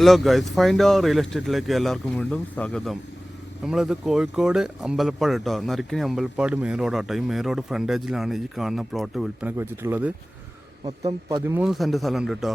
Hello guys find a real എസ്റ്റേറ്റിലേക്ക് എല്ലാവർക്കും വീണ്ടും സ്വാഗതം. നമ്മളിത് കോഴിക്കോട് അമ്പലപ്പാട് കേട്ടോ നരിക്കിനി അമ്പലപ്പാട് മെയിൻ റോഡാട്ടോ ഈ മെയിൻ റോഡ് ഫ്രണ്ടേജിലാണ് ഈ കാണുന്ന പ്ലോട്ട് വിൽപ്പനക്ക് വെച്ചിട്ടുള്ളത്. മൊത്തം പതിമൂന്ന് സെന്റ് സ്ഥലമുണ്ട് കേട്ടോ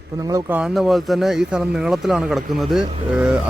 അപ്പോൾ നിങ്ങൾ കാണുന്ന പോലെ തന്നെ ഈ സ്ഥലം നീളത്തിലാണ് കിടക്കുന്നത്.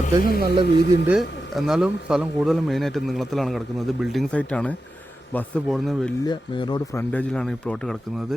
അത്യാവശ്യം നല്ല ഉണ്ട് എന്നാലും സ്ഥലം കൂടുതലും മെയിനായിട്ട് നീളത്തിലാണ് കിടക്കുന്നത്. ബിൽഡിംഗ് സൈറ്റാണ് ബസ് പോകുന്ന വലിയ മെയിൻ റോഡ് ഫ്രണ്ടേജിലാണ് ഈ പ്ലോട്ട് കിടക്കുന്നത്.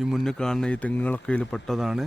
ഈ മുന്നിൽ കാണുന്ന ഈ തെങ്ങുകളൊക്കെ ഇതിൽ പെട്ടതാണ്.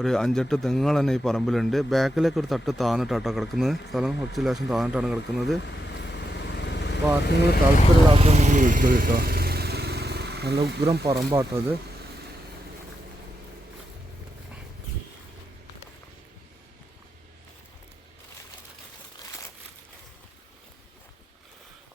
ഒരു അഞ്ചെട്ട് തെങ്ങുകൾ തന്നെ ഈ പറമ്പിലുണ്ട്. ബാക്കിലേക്ക് ഒരു തട്ട് താന്നിട്ടാട്ടോ കിടക്കുന്നത്. സ്ഥലം കുറച്ച് ലേശം താന്നിട്ടാണ് കിടക്കുന്നത്. അപ്പോൾ ആർക്കെങ്കിലും താല്പര്യമുള്ള ആൾക്കാർ നിങ്ങൾ വിളിച്ചത് കേട്ടോ. നല്ല ഉഗ്രം പറമ്പാട്ടോ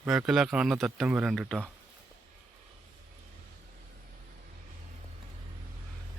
ബാക്കിലാ കാണുന്ന തട്ടം വരണ്ട് കേട്ടോ.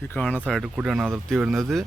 ഈ കാണുന്ന സൈഡിൽ കൂടിയാണ് അതിർത്തി വരുന്നത്.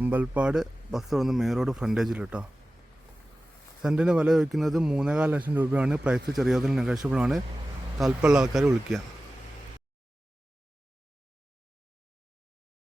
അമ്പൽപ്പാട് ബസ് വന്ന് മെയിൻ റോഡ് ഫ്രണ്ടേജിൽ കേട്ടോ സെന്റിന് വില ചോദിക്കുന്നത് മൂന്നേകാൽ ലക്ഷം രൂപയാണ്. പ്രൈസ് ചെറിയതിൽ നെഗോഷ്യബിളാണ് താല്പര്യമുള്ള ആൾക്കാർ വിളിക്കുക.